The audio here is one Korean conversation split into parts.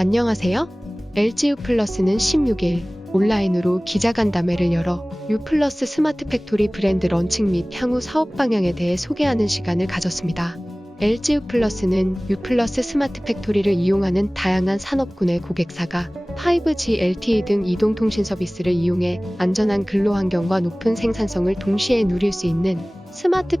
안녕하세요. LG U 플러스는 16일 온라인으로 기자간담회를 열어 U 스마트 팩토리 브랜드 런칭 및 향후 사업 방향에 대해 소개하는 시간을 가졌습니다. LG U 플러스는 U 스마트 팩토리를 이용하는 다양한 산업군의 고객사가 5G, LTE 등 이동통신 서비스를 이용해 안전한 근로 환경과 높은 생산성을 동시에 누릴 수 있는 스마트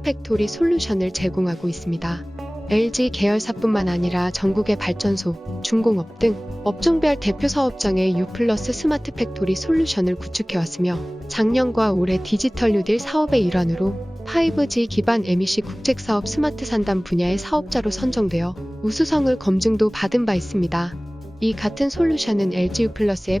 팩토리 솔루션을 제공하고 있습니다. LG 계열사뿐만 아니라 전국의 발전소, 중공업 등 업종별 대표 사업장의 U 플러스 스마트 팩토리 솔루션을 구축해왔으며 작년과 올해 디지털 뉴딜 사업의 일환으로 5G 기반 MEC 국책사업 스마트 산단 분야의 사업자로 선정되어 우수성을 검증도 받은 바 있습니다. 이 같은 솔루션은 LG U 플러스의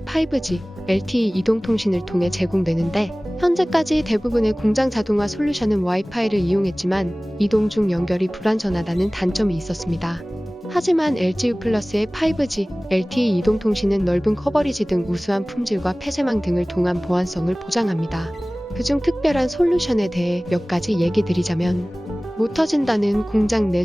5G, LTE 이동통신을 통해 제공되는데 현재까지 대부분의 공장 자동화 솔루션은 와이파이를 이용했지만 이동 중 연결이 불안전하다는 단점이 있었습니다. 하지만 LG U 플러스의 5G, LTE 이동통신은 넓은 커버리지 등 우수한 품질과 폐쇄망 등을 통한 보안성을 보장합니다. 그중 특별한 솔루션에 대해 몇 가지 얘기 드리자면 모터 진단은 공장 내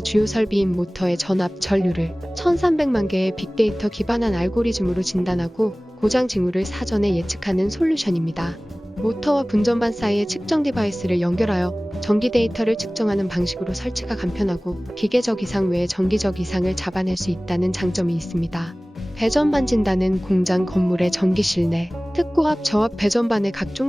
주요 설비인 모터의 전압, 전류를 1300만 개의 빅데이터 기반한 알고리즘으로 진단하고 고장 징후를 사전에 예측하는 솔루션입니다. 모터와 분전반 사이의 측정 디바이스를 연결하여 전기 데이터를 측정하는 방식으로 설치가 간편하고 기계적 이상 외에 정기적 이상을 잡아낼 수 있다는 장점이 있습니다. 배전반 진단은 공장 건물의 전기실 내 특고압 저압 배전반의 각종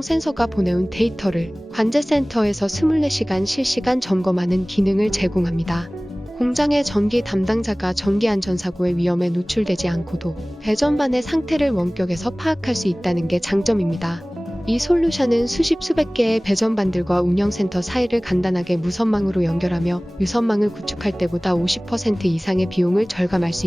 센서가 보내온 데이터를 관제센터에서 24시간 실시간 점검하는 기능을 제공합니다. 공장의 전기 담당자가 전기 안전사고의 위험에 노출되지 않고도 배전반의 상태를 원격에서 파악할 수 있다는 게 장점입니다. 이 솔루션은 수십 수백 개의 배전반들과 운영센터 사이를 간단하게 무선망으로 연결하며 유선망을 구축할 때보다 50% 이상의 비용을 절감할 수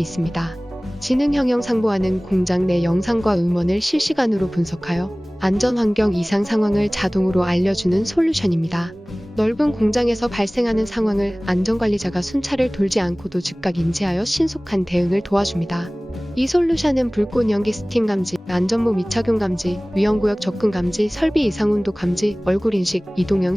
있습니다. 지능 형용 상보하는 공장 내 영상과 음원을 실시간으로 분석하여 안전 환경 이상 상황을 자동으로 알려주는 솔루션입니다. 넓은 공장에서 발생하는 상황을 안전관리자가 순찰을 돌지 않고도 즉각 인지하여 신속한 대응을 도와줍니다. 이 솔루션은 불꽃 연기 스팀 감지, 안전모 미착용 감지, 위험구역 접근 감지, 설비 이상 온도 감지, 얼굴 인식, 이동형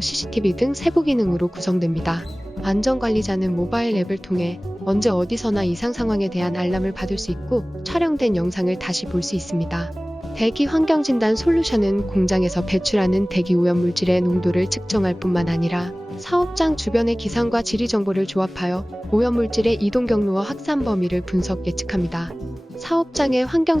CCTV 등 세부 기능으로 구성됩니다. 안전관리자는 모바일 앱을 통해 언제 어디서나 이상 상황에 대한 알람을 받을 수 있고 촬영된 영상을 다시 볼 수 있습니다. 대기 환경 진단 솔루션은 공장에서 배출하는 대기 오염 물질의 농도를 측정할 뿐만 아니라 사업장 주변의 기상과 지리 정보를 조합하여 오염 물질의 이동 경로와 확산 범위를 분석 예측합니다. 사업장의 환경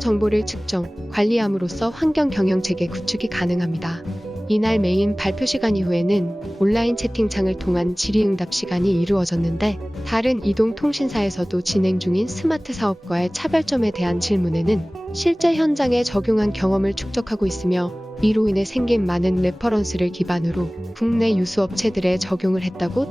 정보를 측정, 관리함으로써 환경 경영 체계 구축이 가능합니다. 이날 메인 발표 시간 이후에는 온라인 채팅창을 통한 질의응답 시간이 이루어졌는데 다른 이동통신사에서도 진행 중인 스마트 사업과의 차별점에 대한 질문에는 실제 현장에 적용한 경험을 축적하고 있으며 이로 인해 생긴 많은 레퍼런스를 기반으로 국내 유수업체들에 적용을 했다고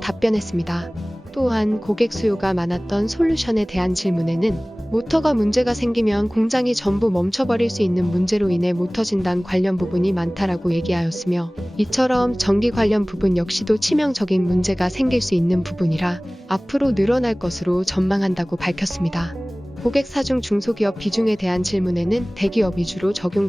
답변했습니다. 또한 고객 수요가 많았던 솔루션에 대한 질문에는 모터가 문제가 생기면 공장이 전부 멈춰버릴 수 있는 문제로 인해 모터 진단 관련 부분이 많다라고 얘기하였으며 이처럼 전기 관련 부분 역시도 치명적인 문제가 생길 수 있는 부분이라 앞으로 늘어날 것으로 전망한다고 밝혔습니다. 고객 사 중 중소기업 비중에 대한 질문에는 대기업 위주로 적용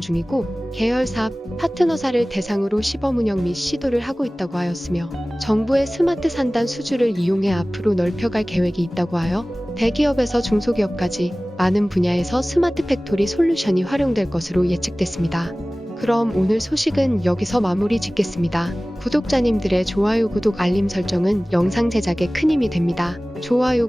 중이고 계열사, 파트너사를 대상으로 시범 운영 및 시도를 하고 있다고 하였으며 정부의 스마트 산단 수주를 이용해 앞으로 넓혀갈 계획이 있다고 하여 대기업에서 중소기업까지 많은 분야에서 스마트 팩토리 솔루션이 활용될 것으로 예측됐습니다. 그럼 오늘 소식은 여기서 마무리 짓겠습니다. 구독자님들의 좋아요, 구독, 알림 설정은 영상 제작에 큰 힘이 됩니다. 좋아요,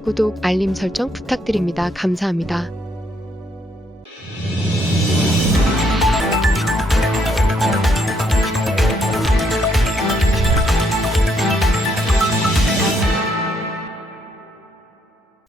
구독, 알림 설정 부탁드립니다. 감사합니다.